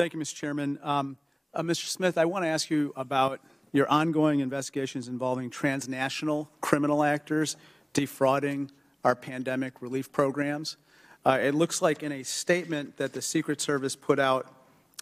Thank you, Mr. Chairman. Um, uh, Mr. Smith, I want to ask you about your ongoing investigations involving transnational criminal actors defrauding our pandemic relief programs. Uh, it looks like in a statement that the Secret Service put out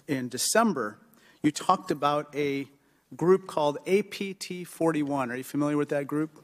in December, you talked about a group called APT 41. Are you familiar with that group?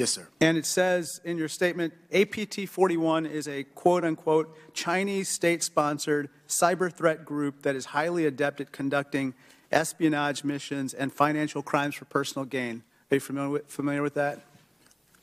Yes, sir. And it says in your statement, APT 41 is a quote unquote Chinese state sponsored cyber threat group that is highly adept at conducting espionage missions and financial crimes for personal gain. Are you familiar with, familiar with that?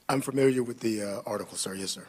I'm familiar with the uh, article, sir. Yes, sir.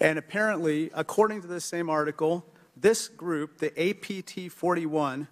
And apparently, according to this same article, this group, the APT 41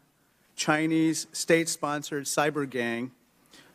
Chinese state sponsored cyber gang,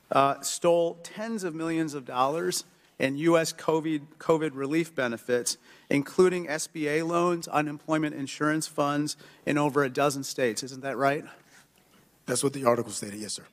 uh, stole tens of millions of dollars in U.S. COVID, COVID relief benefits, including SBA loans, unemployment insurance funds in over a dozen states. Isn't that right? That's what the article stated. Yes, sir.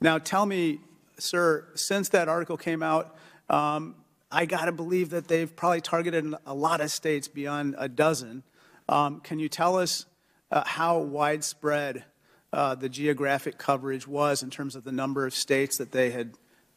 Now, tell me, sir, since that article came out, um, I got to believe that they've probably targeted a lot of states beyond a dozen. Um, can you tell us uh, how widespread uh, the geographic coverage was in terms of the number of states that they had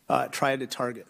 uh, tried to target?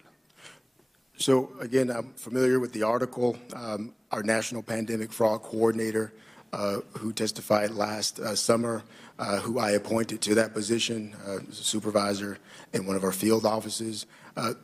So, again, I'm familiar with the article. Um, our National Pandemic Fraud Coordinator, uh, who testified last uh, summer, uh, who I appointed to that position uh, as a supervisor in one of our field offices. Uh,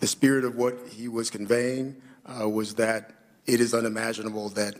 the spirit of what he was conveying uh, was that it is unimaginable that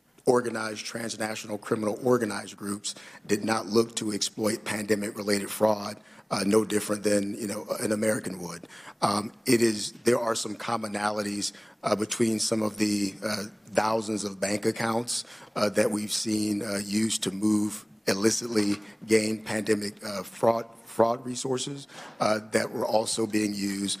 organized transnational criminal organized groups did not look to exploit pandemic related fraud uh, no different than you know an American would. Um, it is there are some commonalities uh, between some of the uh, thousands of bank accounts uh, that we've seen uh, used to move illicitly gained pandemic uh, fraud fraud resources that were also being used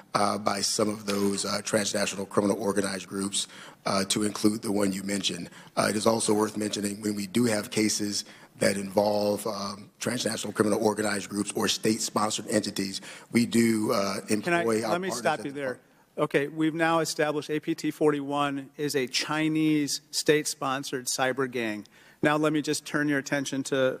uh, by some of those uh, transnational criminal organized groups, uh, to include the one you mentioned. it is also worth mentioning when we do have cases that involve um, transnational criminal organized groups or state-sponsored entities, we do employ Can I, Let me stop you there. Okay, we've now established APT 41 is a Chinese state-sponsored cyber gang. Now let me just turn your attention to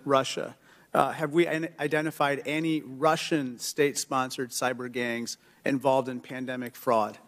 Russia. Uh, have we identified any Russian state-sponsored cyber gangs involved in pandemic fraud?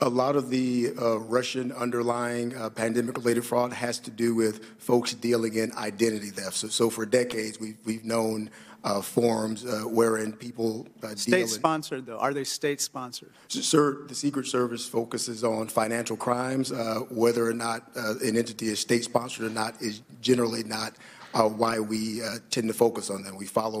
A lot of the uh, Russian underlying uh, pandemic-related fraud has to do with folks dealing in identity theft. So, so for decades, we've, we've known uh, forms uh, wherein people uh, state-sponsored, though. Are they state-sponsored? Sir, the Secret Service focuses on financial crimes. Uh, whether or not an entity is state-sponsored or not is generally not uh, why we uh, tend to focus on them. We follow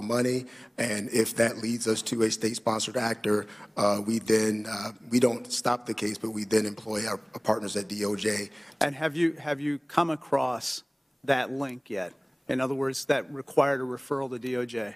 money, and if that leads us to a state-sponsored actor, uh, we then uh, we don't stop the case, but we then employ our, our, partners at DOJ. And have you have you come across that link yet? In other words, that required a referral to DOJ.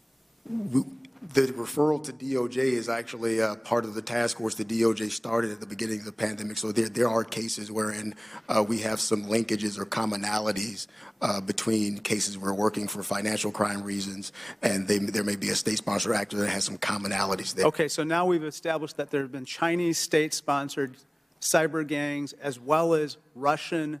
The referral to DOJ is actually uh, part of the task force the DOJ started at the beginning of the pandemic. So there, there are cases wherein uh, we have some linkages or commonalities uh, between cases we're working for financial crime reasons, and they, there may be a state-sponsored actor that has some commonalities there. Okay, so now we've established that there have been Chinese state-sponsored cyber gangs as well as Russian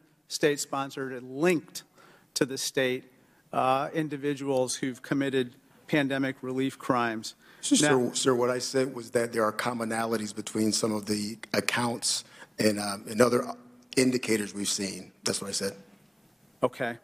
state-sponsored and linked to the state uh, individuals who've committed pandemic relief crimes. Now, sir, sir, what I said was that there are commonalities between some of the accounts and, um, and other indicators we've seen. That's what I said. Okay.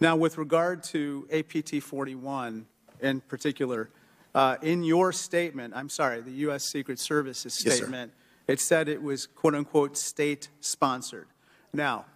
Now, with regard to APT 41 in particular, uh, in your statement, I'm sorry, the U.S. Secret Service's statement, yes, it said it was quote unquote state sponsored. Now,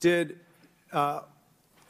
did uh,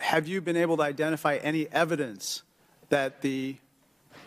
have you been able to identify any evidence that the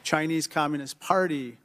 Chinese Communist Party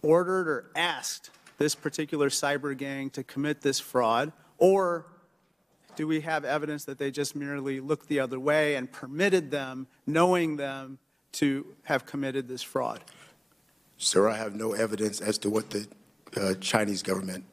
ordered or asked this particular cyber gang to commit this fraud? Or do we have evidence that they just merely looked the other way and permitted them, knowing them, to have committed this fraud? Sir, I have no evidence as to what the uh, Chinese government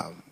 um,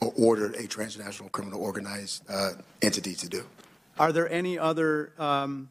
ordered a transnational criminal organized uh, entity to do. Are there any other um,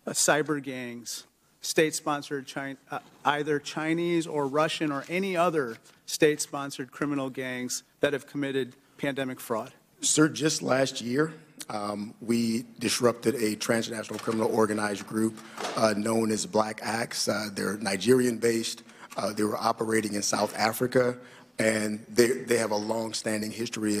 uh, cyber gangs, state-sponsored, China, uh, either Chinese or Russian or any other state-sponsored criminal gangs that have committed pandemic fraud? Sir, just last year, um, we disrupted a transnational criminal organized group uh, known as Black Axe. Uh, They're Nigerian-based. Uh, They were operating in South Africa, and they, they have a long-standing history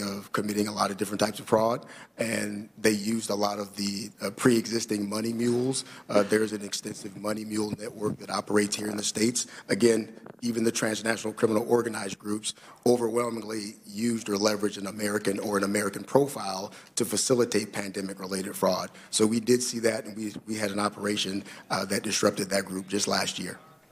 of committing a lot of different types of fraud, and they used a lot of the uh, pre-existing money mules. Uh, There's an extensive money mule network that operates here in the States. Again, even the transnational criminal organized groups overwhelmingly used or leveraged an American or an American profile to facilitate pandemic-related fraud. So we did see that, and we, we had an operation uh, that disrupted that group just last year.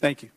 Thank you.